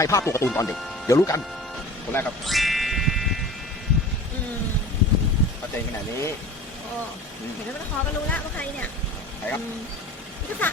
รภาพตัวการ์ตูนตอนเด็ก เดี๋ยวรู้กัน คนแรกครับอืมชัดเจนขนาดนี้โอ้อืมเห็นแล้วมันคอก็รู้แล้วว่าใครเนี่ยใครครับอืมนิกสะ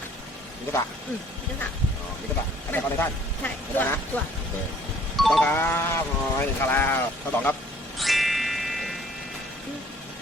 นิกตะอืมนิกสะอ๋อนิกตะอาจารย์ตอนในท่าน ใช่ไม่ตัวได้นะ ตัวต้องครับอ๋อหนึ่งคาราข้อสองครับ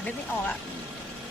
นึกไม่ออกอะ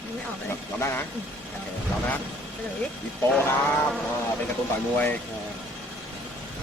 นึกไม่ออกเลยยอมได้นะอืมโอเคยอมนะไปเลยดิฮิปโปครับอ๋อเป็นการ์ตูนต่อยมวยอ่า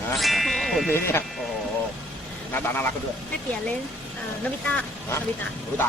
นะ คนนี้เนี่ยโอ้โหหน้าตาน่ารักกันด้วยไม่เปลี่ยนเลยเอ่อโนบิตะฮะโนบิตะโนบิตะ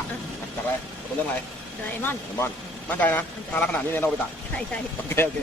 จากอะไรการ์ตูนเรื่องอะไรโดราเอมอนเดมอนมั่นใจนะน่ารักขนาดนี้เนี่ยโนบิตะใช่ใช่โอเคโอเค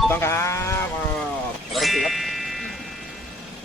ถูกต้องครับอ๋อแล้วก็สี่ครับ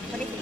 คนที่สี่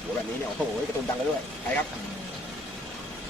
โหแบบนี้เนี่ยโอ้โหการ์ตูนดังเลยด้วยใครครับ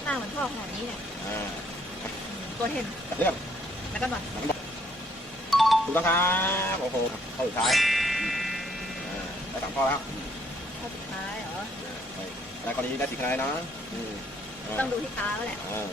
หน้าเหมือนพ่อขนาดนี้เนี่ยอ่าตัวเทนจากเรื่องแล้วก็บอลถูกต้องครับโอ้โหข้อสุดท้ายอ่าได้สามข้อแล้ว ข้อสุดท้ายเหรอในข้อนี้ได้สี่คะแนนนะอืมอ่าต้องดูที่ตาแล้วแหละอ่า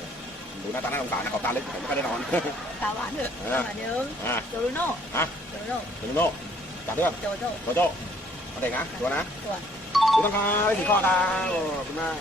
ดูหน้าตาน่าสงสารนะขอบตาเล็กผมไม่ค่อยได้นอน ตาหวานเถอะอ่าหวานหนึ่งอ่าโจโรโน่ฮะโจโรโน่เดนโน่จากเรื่องโจโจ โจโจ้เอาเด็กนะ ตัวนะ ตัวถูกต้องครับได้สี่ข้อครับโอ้ขอบคุณมาก